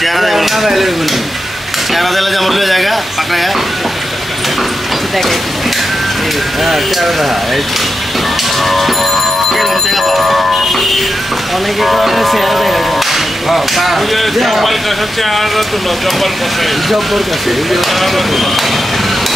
Jangan ada yang mana, Pak. Jangan ada পাও অনেকে করে চেহারা দেখা। যায় জব্বর কাছে।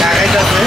চাকাইতেছে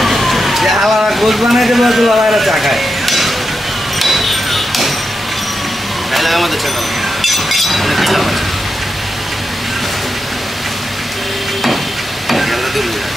যে আলাদা গোল বানাই দেবো আলাদা চাকায় আমাদের অনেক কিছু আছে ক্যামেরা দিয়ে উঠে যায়।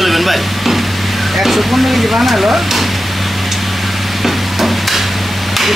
বলবেন ভাই? একশো পনেরো কেজি বানালো।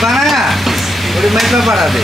বানায়া ওটি মাইপা পাড়াবে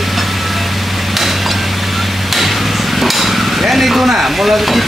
হ্যাঁ নিত না মোলা ঠিক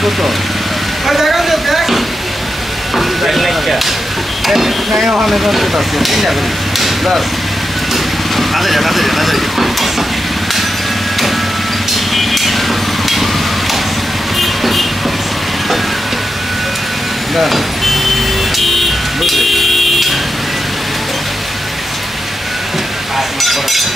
নাই ওখানে করতে পারছি চিন্তা করি না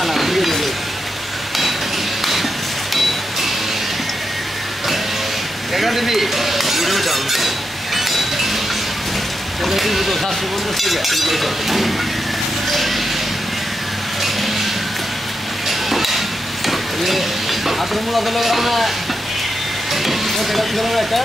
না দিয়ে দেবে দেখা দিবি ভিডিও চালু চলে দিব তো সাতশো পঞ্চাশ টাকা ये అక్కడ మూడు వందల గ్రాముల కిలోమీటర్ అయితే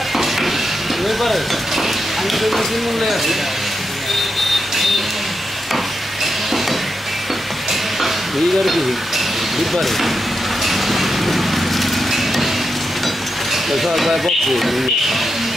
వేపర్ అందుకే మిషన్ లేదు వీగరికి విప్పరు సార్ పప్పు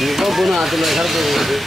ఈ పప్పును అతను సరిపోతుంది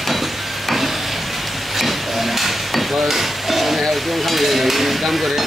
काम करे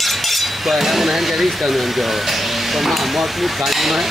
तो है मनाहन करी इसका नाम क्या होगा mau kayu naik.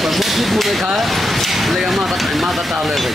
Perempuan itu boleh kah? Lega mata mata tahu lagi.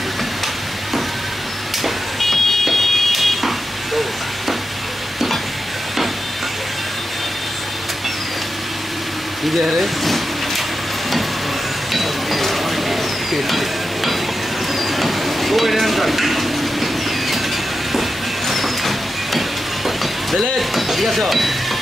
Ini hari. Oh ini kan. Delete, lihat so,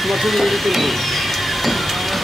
masuk di sini.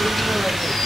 一个。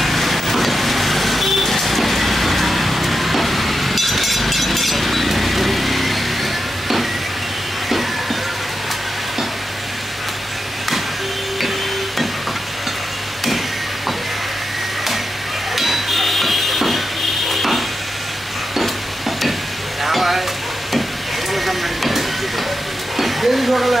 তাহলে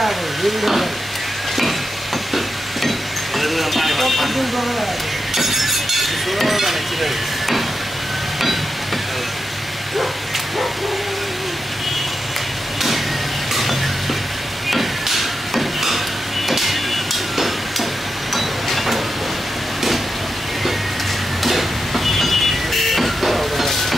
থাকি কি যে রে ওই রেন বেলে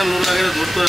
লাগেরা নুন লাগেরা ধরতে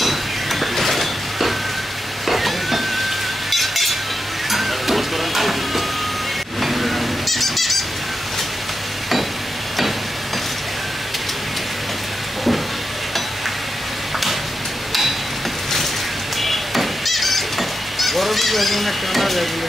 গরম না ঠান্ডা লাগবে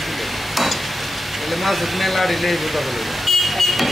তাহলে মাছ ধুকনে লাড়ি লেগে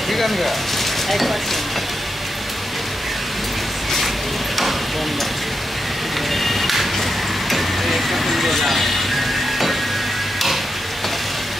ঠিক আছে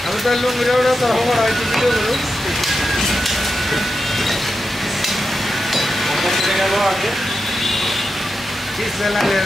আমি তাহলে লুঙ্গিটা ওটা তোর খবর হয়তো ভিডিও করো গেল আগে ঠিক লাগে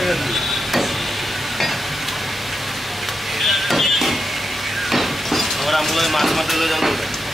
আমার আমগুলো মাছ মারতে জানব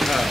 হ্যাঁ।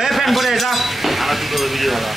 এই প্যান পরে যা। আর দুটো ভিডিও ভালো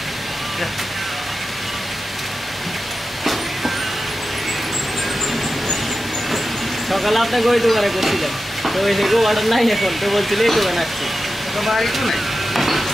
সকালে আপনাকে ওই দোকানে করছিলাম তো ওই থেকে অর্ডার নাই এখন তো বলছিল এই দোকানে আসছে। তো বাড়ি তো নাই।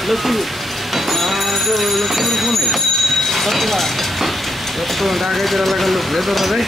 লক্ষ্মীপুর আমার তো লক্ষ্মীপুর ফোন নেই। সত্যিকার যত ডাকাইতের এলাকার লোক রে তোরা রে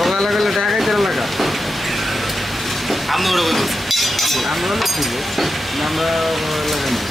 ওগা এলাকার ডাকাইতের এলাকা আমি ওরা বলব আমরা লক্ষ্মীপুর আমরা ওগা এলাকা নেই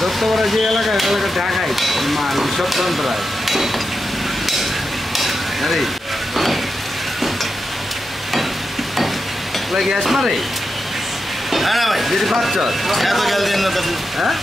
যত বড় যে এলাকা এলাকা ডাকাই মাল সব তন্ত্রায় গ্যাস মারে? হ্যাঁ না ভাই যদি পাচ্ছ। এত গেল দিন হ্যাঁ?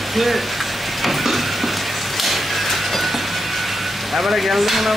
এবারে গেল না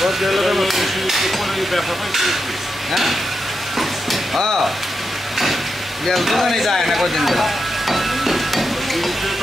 বহুত গেল হ্যাঁ? গেল তো যায় না কদিন ধরে।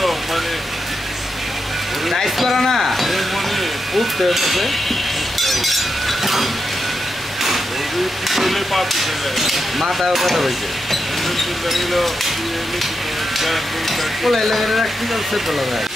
তো মানে টাইট করে না? এই মানে উঠতে হচ্ছে মাথায় কথা হয়েছে। ওলা এলাকার রাখতে যাচ্ছে তো লাগায়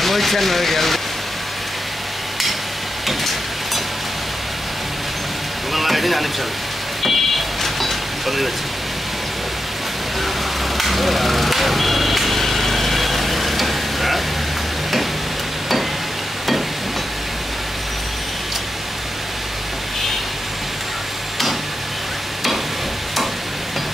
এমন ইচ্ছা নয় গেল। দোকান লাগাই দিন আনিপ рвете.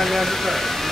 너는 লাগে